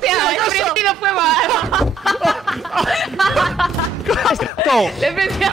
Hostia, el prendido fuego. Le he prendido.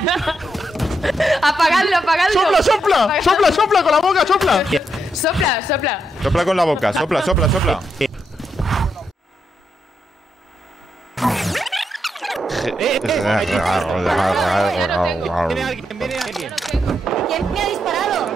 Apagadlo, apagadlo. ¡Sopla, sopla! ¡Sopla, sopla con la boca, sopla! Sopla, sopla. Sopla con la boca, sopla, sopla, sopla. Viene alguien, viene alguien. ¿Quién me ha disparado?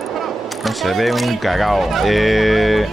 No se ve un cagao. Eh.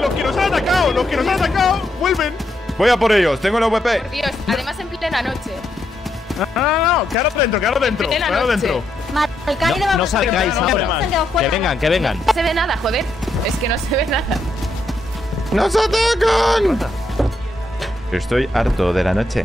Los que nos han atacado, los que nos han atacado, vuelven. Voy a por ellos, tengo la VP. Dios, además en plena noche. No, no, no, quedaros dentro, quedaros dentro, quedaros dentro. No, no salgáis ahora. Que vengan, que vengan. No se ve nada, joder. Es que no se ve nada. ¡Nos atacan! Estoy harto de la noche.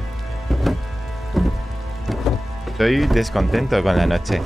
Estoy descontento con la noche.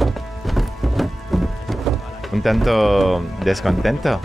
Un tanto descontento.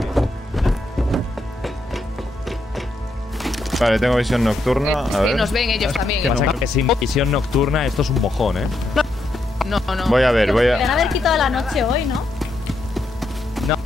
Vale, tengo visión nocturna. A Sí, ver. nos ven ellos también. Que ¿eh? pasa que sin visión nocturna esto es un mojón, ¿eh? No, no. Voy a ver, voy a. haber quitado la noche hoy, ¿no?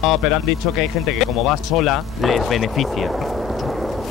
No, pero han dicho que hay gente que como va sola les beneficia.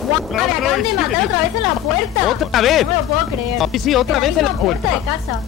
¡Guau! Me acaban de matar otra vez en la puerta. ¡Otra vez! No me lo puedo creer. Sí, sí, otra En vez en la puerta de casa.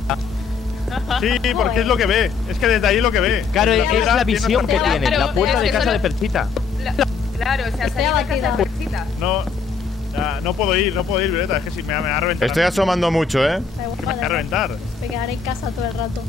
Sí, porque es lo que ve. Es que desde ahí es lo que ve. Claro, es afuera la visión que tiene. Claro, La puerta es de casa solo- de Percita. La- claro, o sea, salir de casa de Percita. No, ya, no puedo ir, no puedo ir, Violeta. Es que si me, me va a reventar. Estoy asomando mucho, ¿eh? Me va a reventar. Me quedaré en casa todo el rato.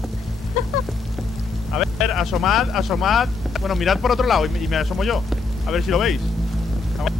A ver, asomad, asomad. Bueno, mirad por otro lado y, me- y me asomo yo. A ver si lo veis.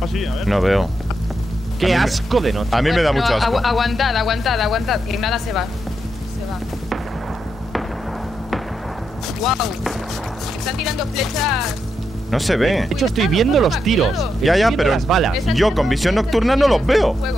Así, a ver. No veo. Qué asco de noche. A mí me da mucho asco. agu- aguantad, aguantad, aguantad. Que nada se va. Se va. Wow. Están tirando flechas. No se ve. De hecho, estoy viendo los tiros. Ya, ya, pero las balas. Yo con visión nocturna no los veo. Yo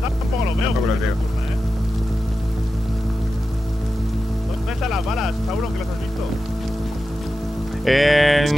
tampoco lo veo. Tampoco lo con veo. nocturna, ¿eh? ¿Dónde están las balas? Seguro que las has visto. En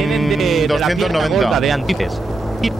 de la pierna gorda 290. de antes. Sí,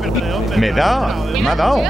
pero ¿de dónde? Me ¿De da. de- Me ha dado. Me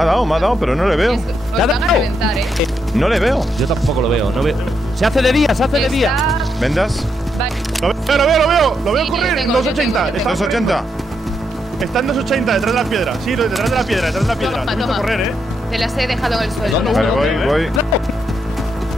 ha dado, me ha dado, pero no le veo. Reventar, eh. No le veo. Yo tampoco lo veo, no veo. Se hace de día, se hace de día. ¿Vendas? Vale. Lo veo, lo veo, lo veo. Lo veo Sí, correr. en yo 280. tengo, yo Está 280. corriendo. Está en 280, detrás de la piedra. Sí, detrás de la piedra, detrás de la piedra. Toma, toma. correr, eh. Te las he dejado en el suelo. ¿Dónde? Vale, ¿dónde, voy, eh? voy.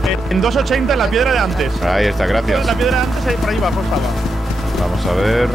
Eh, En 280 en la piedra de antes. Ahí está, gracias. La piedra de antes, ahí por ahí abajo estaba. Vamos a ver.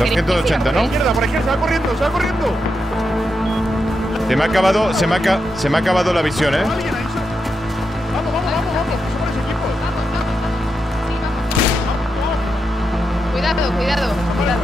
280, Por la ¿no? izquierda, por izquierda, se va corriendo, se va corriendo. Se me ha acabado, se me ha, se me ha acabado la visión, ¿eh? Alguien ahí. se- Vamos, vamos, vamos, vamos. que Somos ese equipo. Vamos, vamos, vamos. Sí, vamos. Vamos, vamos. Cuidado, cuidado. Cuidado.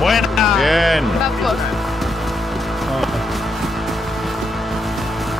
Buena. Bien. Vamos.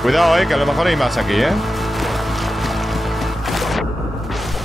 Cuidado, eh, que a lo mejor hay más aquí, eh.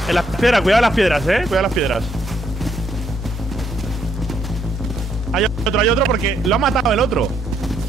En las piedras, cuidado las piedras, eh. Cuidado las piedras. Otro, hay otro porque lo ha matado el otro.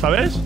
¿Sabes?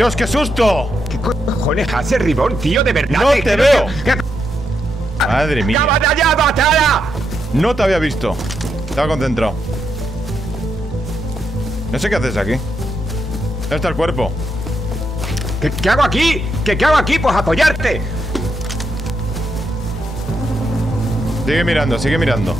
¡Dios, qué susto! ¿Qué cojones hace Ribón, tío? De verdad. ¡No te veo! ¡Que Madre mía. allá, batala! No te había visto. Estaba concentrado. No sé qué haces aquí. ¿Dónde está el cuerpo? ¿Qué, qué hago aquí? ¿Qué, ¿Qué hago aquí? Pues apoyarte. Sigue mirando, sigue mirando.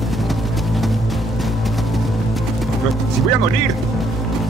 No, si voy a morir.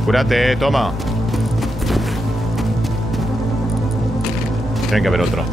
Cúrate, toma. Tiene que haber otro.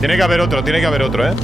Tiene que haber otro, tiene que haber otro, ¿eh?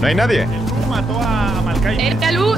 ¿No hay nadie? El Lu mató a Malcaide. Era Lu,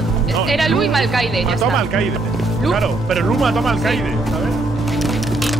era Lu y Malcaide. Mató a Malcaide. Claro, pero Lu mató a Malcaide,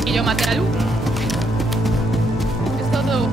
Y yo maté a Lu. Es todo.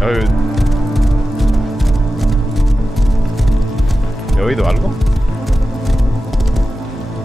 Oh. ¿He oído algo?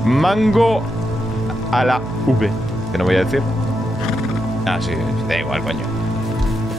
Mango a la V. Que no voy a decir. Ah, sí, da igual, coño.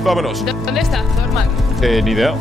Vámonos. ¿Dónde está Normal? Eh, ni idea.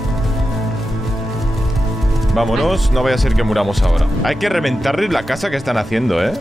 Vámonos, no vaya a ser que muramos ahora. Hay que reventarles la casa que están haciendo, ¿eh?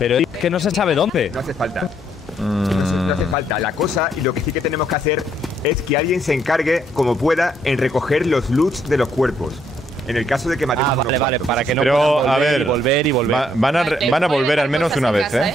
Pero es que no se sabe dónde. No hace falta. Mm. No hace falta. La cosa y lo que sí que tenemos que hacer es que alguien se encargue, como pueda, en recoger los loots de los cuerpos. En el caso de que matemos Ah, a vale, vale, para que no Pero, puedan a volver ver, y volver y volver. Va- van, a, van a volver al menos una vez, casa, ¿eh?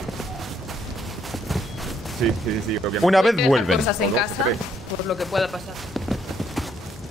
Sí, sí, sí, sí, obviamente. Una vez vuelven. cosas en casa por lo que pueda pasar.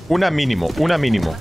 Una mínimo, una mínimo.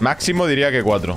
Máximo diría que cuatro.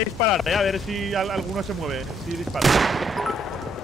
A disparar, eh, a ver si al- alguno se mueve. Si dispara.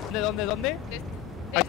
¿Dónde, dónde, dónde? Desde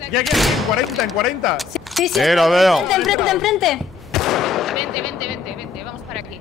Aquí, aquí, aquí, en 40, en 40. Sí, sí. Sí, lo veo. Enfrente, enfrente, enfrente. Vente, vente, vente, vente. Vamos para aquí.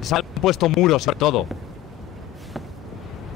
Se han puesto muros y todo.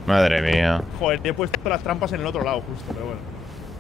Madre mía. Joder, he puesto las trampas en el otro lado, justo, pero bueno.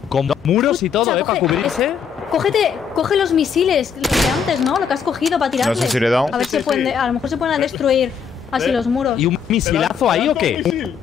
Con muros y todo, Escucha, ¿eh? Para coge- cubrirse. Cógete, coge los misiles, los de antes, ¿no? Lo que has cogido para tirarles. sé si le he dado. A ver Sí, si sí, pueden, sí. a lo mejor se pueden destruir así ¿Eh? los muros. ¿Y un misilazo ahí o ¿Te qué? misil?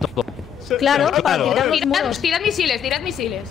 Claro, para claro, tirar eh. los Tirad, muros. tirad misiles, tirad misiles.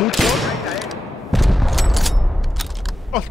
Mucho.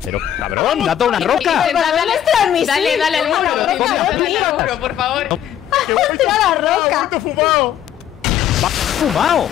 Pero, cabrón, date una roca. Dale, dale, tirar misiles, dale, dale la muro. Dale muro, por favor. Tira la roca. fumado. Va fumado.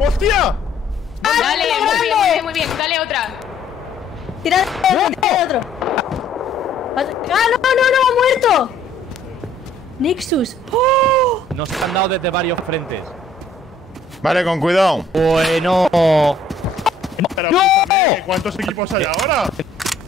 ¡Hostia! Dale, muy bien, muy bien, muy bien. Dale otra. Tira tira otro. ¡Ah, no, no, no! ¡Ha muerto! Nexus. ¡Oh! Nos han dado desde varios frentes. Vale, con cuidado. Bueno. Pero ¡No! ¿cuántos equipos hay ahora?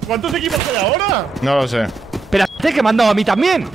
¿Cuántos equipos hay ahora? No lo sé. Espérate, que me han dado a mí también.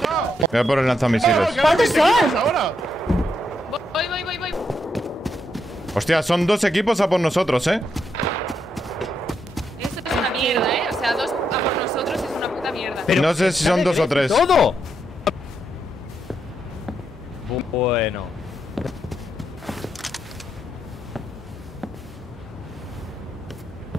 Voy a por el lanzamisiles. ¿Cuántos son? ahora? Voy, voy, voy, voy. Hostia, son dos equipos a por nosotros, ¿eh? Esto es una mierda, ¿eh? O sea, dos a por nosotros es una puta mierda. no sé si son dos o tres. Todo. Bueno.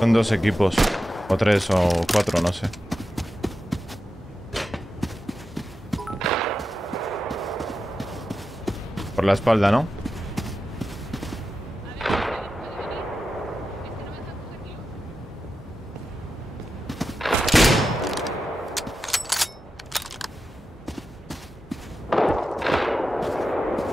Son dos equipos. O tres o cuatro, no sé. Por la espalda, ¿no?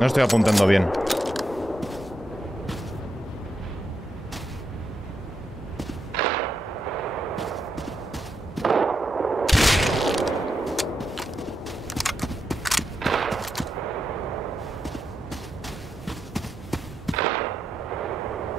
No estoy apuntando bien.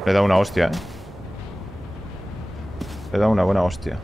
Le da una hostia, ¿eh? Le da una buena hostia. ¿eh?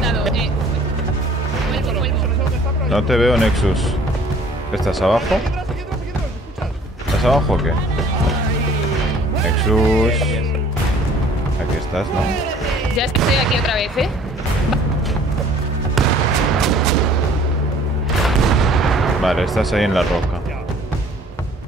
Dado. Eh, no te veo, Nexus. ¿Estás abajo? Aquí atrás, aquí atrás, aquí atrás, ¿escuchas? ¿Estás abajo o qué? Nexus. Aquí estás, ¿no? Ya estoy aquí otra vez, ¿eh? Vale, estás ahí en la roca.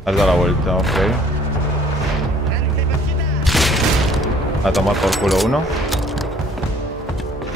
Has dado la vuelta, ok. A tomar por culo uno.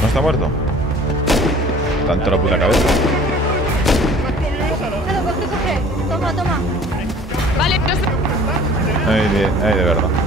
¿No está muerto? Tanto la puta cabeza. Toma, toma. Vale, Ay, de, ay, de verdad.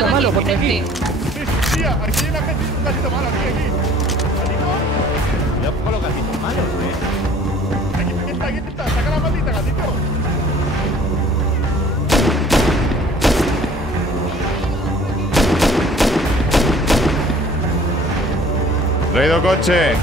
Gatito Están malo aquí por aquí. Sí, sí, tía, aquí hay una gente, un gatito malo, aquí, aquí. Cuidado con los gatitos malos, eh. Aquí, aquí está, aquí está, saca la maldita, gatito. Traído coche.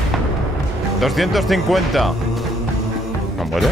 250. ¿No muere?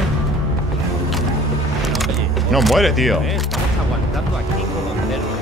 No muere, tío. estamos aguantando aquí como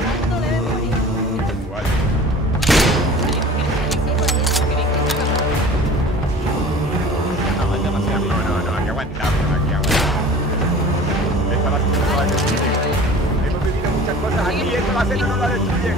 Hemos vivido muchas cosas aquí y esta base no nos la destruye.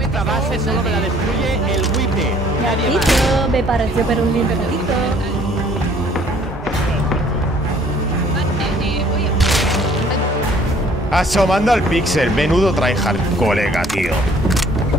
Esta base solo me la destruye el wipe. Nadie más. Me pareció ver un lindo gatito. Asomando al pixel. Menudo tryhard, colega, tío.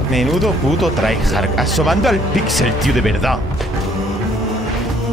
Menudo puto tryhard. Asomando al pixel, tío, de verdad.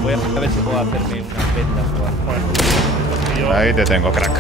Voy a ver si puedo hacerme unas vendas o algo. Ahí te tengo, crack.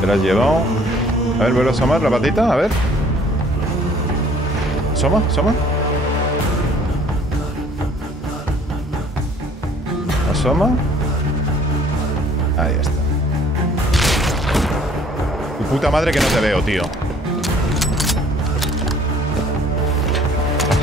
Te lo has llevado. A ver, vuelve a asomar la patita, a ver. Asoma, asoma. Asoma. Ahí está. Tu puta madre que no te veo, tío.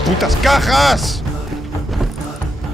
¡Putas cajas!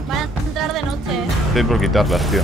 Van a entrar de noche, eh. Estoy por quitarlas, tío.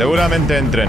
Seguramente entren.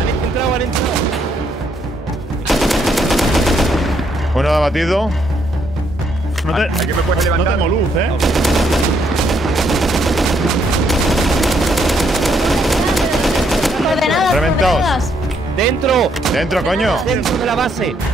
Han entrado, han entrado. Uno abatido. no te, Aquí me puedes no levantar. tengo luz, eh. Coordenadas, coordenadas. Dentro, Dentro, coño. dentro de la base. Pero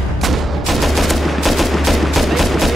¿dónde,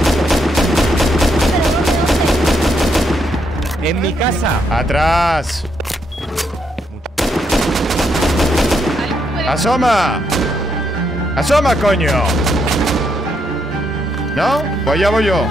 dónde? En mi casa. Atrás. Asoma. Asoma, coño. ¿No? Pues ya voy yo.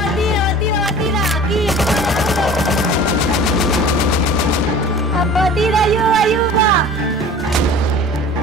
Batida, ayuda, ayuda.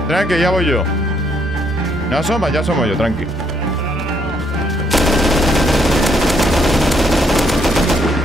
Tranqui, ya voy yo. No asoma, ya asomo yo, tranqui.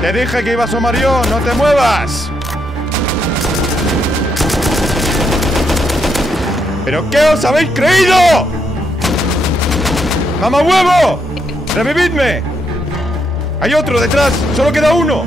Te dije que iba a asomar yo, no te muevas. ¿Pero qué os habéis creído? ¡Mamá huevo! ¡Revividme! Hay otro detrás, solo queda uno.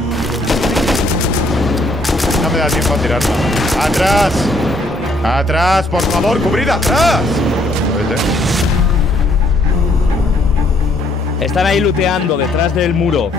No me da tiempo a tirarlo. ¡Atrás! ¡Atrás, por favor! ¡Cubrid atrás! Están ahí luteando detrás del muro.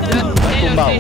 Tumbado.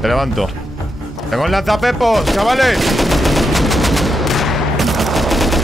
Te levanto. ¡Tengo el lanzapepos, chavales!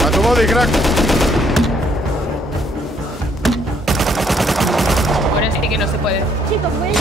¡A tu body, crack! Ahora sí que no se puede. Chicos, pues.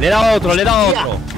Le he dado otro, le he dado otro.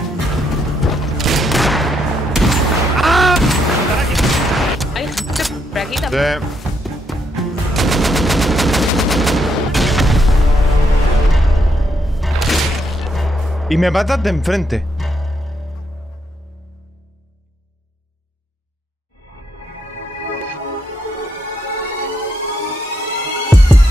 Y me matas de enfrente.